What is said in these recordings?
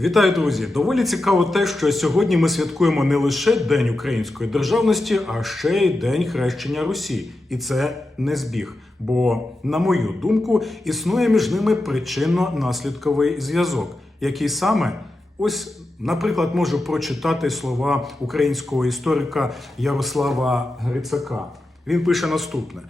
Вітаю, друзі! Доволі цікаво те, що сьогодні ми святкуємо не лише День української державності, а ще й День хрещення Русі. І це не збіг. Бо, на мою думку, існує між ними причинно-наслідковий зв'язок, який саме ось, наприклад, можу прочитати слова українського історика Ярослава Грицака. Він пише наступне: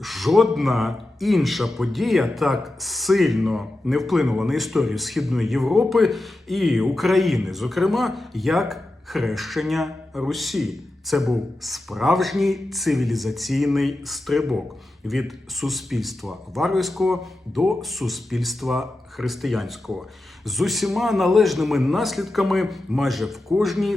жодна інша подія так сильно не вплинула на історію Східної Європи і України, зокрема, як хрещення Русі. Це був справжній цивілізаційний стрибок від суспільства варварського до суспільства християнського з усіма належними наслідками майже в кожній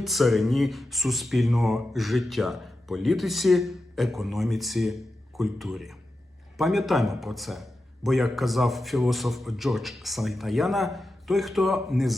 царині суспільного життя політиці, економіці, культурі. Пам'ятаймо про це, бо як казав філософ Джордж Сантаяна, той, хто не знає.